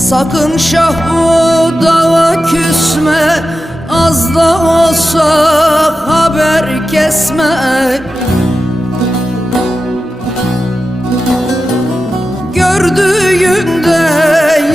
Sakın şah bu dağa küsme Az da olsa haber kesme. Gördüğünde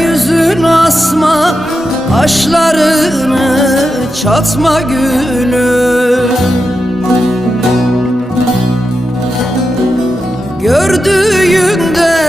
yüzün asma Kaşlarını çatma gülüm Gördüğünde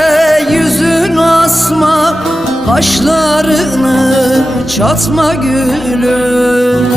Kaşlarını çatma gülüm.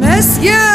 Mesken